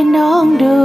เปน้องดู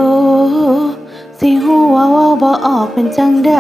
สิหัวว่าบ่าออกเป็นจังใด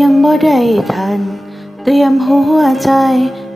ยังบ่ได้ทัน เตรียมหัวใจ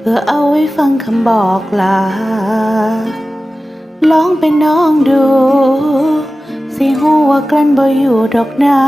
เพื่อเอาไว้ฟังคำบอกลาลองเป็นน้องดู สิหัวกลั้นบ่อยู่ดอกน้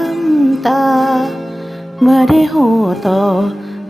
ำตา เมื่อได้หูโต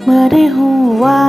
เมื่อได้หูว่า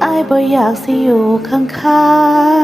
ไอ้บ่อยากสิอยู่ข้า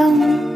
งๆ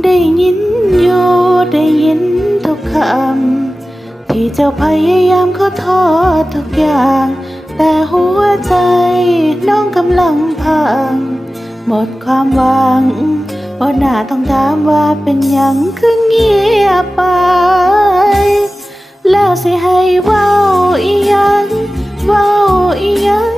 ได้ยินอยู่ได้ยินทุกคำ ที่เจ้าพยายามขอโทษทุกอย่าง แต่หัวใจน้องกำลังพัง หมดความหวังบ่น่าต้องถามว่าเป็นยังคือเงียบไป แล้วสิให้เว้าอีหยังเว้าอีหยัง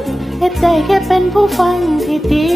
เฮ็ดใจแค่เป็นผู้ฟังที่ดี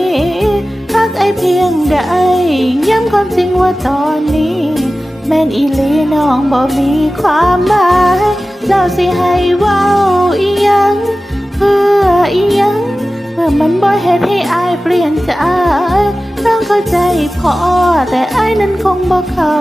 รักไอเพียงใดย้ำความจริงว่าตอนนี้ แม่นอีลีน้องบ่มีความหมายแล้วสิให้เว้าอียังเพื่ออียังเมื่อมันบ่เฮ็ดให้อายเปลี่ยนใจน้องเข้าใจพอแต่อายนั้นคงบ่เข้า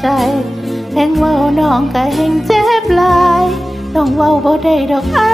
ใจแห่งเว้าน้องก็แห่งเจ็บลายน้องเว้าบ่ได้ดอกอา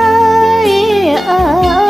ยอาย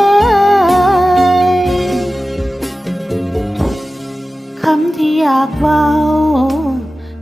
ำที่อยากเว้า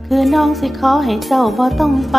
คือน้องสิขอให้เจ้าบ่ต้องไป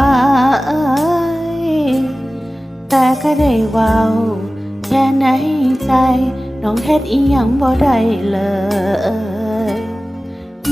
แต่ก็ได้เว้า แค่ในใจ น้องเฮ็ดอีหยังบ่ได้เลย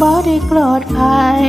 บ่ได้โกรธภัย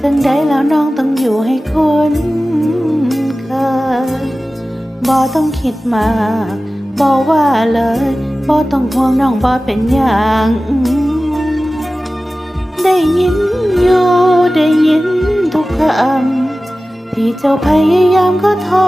จังได้แล้วน้องต้องอยู่ให้คุ้นเคยบ่ต้องคิดมากบ่ว่าเลยบ่ต้องห่วงน้องบ่เป็นหยัง ได้ยินอยู่ได้ยินทุกคำที่เจ้าพยายามก็ทอ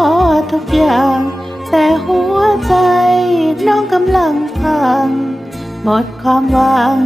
ทุกอย่าง แต่หัวใจน้องกำลังพัง หมดความหวัง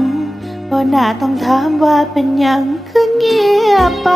บ่น่าต้องถามว่าเป็นยังคือเงียบไป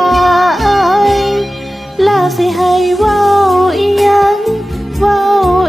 แล้วสิให้เว้าอีหยังเว้า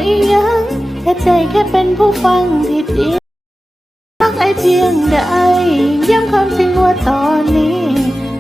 อีหยังเฮ็ดได้แค่เป็นผู้ฟังที่ดีรักไอเพียงใดย้ำความจริง ว่าตอนนี้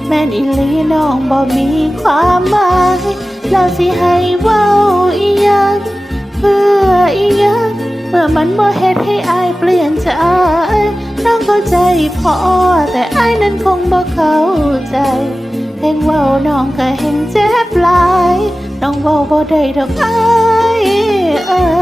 แม่นอีหลีน้องบ่มีความหมาย แล้วสิให้เว้าอีหยังเพื่ออีหยังเมื่อมันบ่เฮ็ดให้อายเปลี่ยนใจน้องเข้าใจพอแต่อายนั้นคงบ่เข้าใจแหงเว้าน้องก็แหงเจ็บหลาย น้องเว้าบ่ได้ดอกอายเอ้ย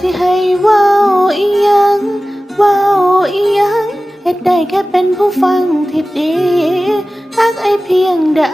สิให้ว้าอีหยังว้าอีหยังเฮ็ดได้แค่เป็นผู้ฟังที่ดีรักไอเพียงใด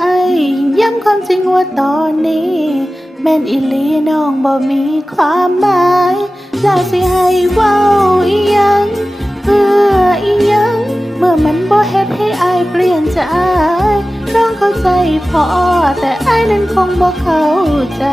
ย้ำความจริงว่าตอนนี้ แม่นอีหลีน้องบ่มีความหมายแล้วสิให้ว้าอีหยังเพื่ออีหยังเมื่อมันบ่เฮ็ดให้อายเปลี่ยนใจน้องเข้าใจพอแต่อายนั้นคงบ่เข้าใจ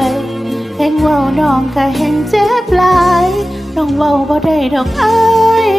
ฮงเว้าน้องก็เห็นเจ็บหลายน้องเว้าบ่ได้ดอกเอ้ย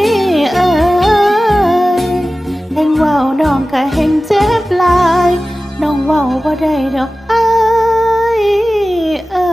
เอ้ยแฮงเว้าน้องก็เห็นเจ็บหลายน้องเว้าบ่ได้ดอกเอ้ยเอ้ย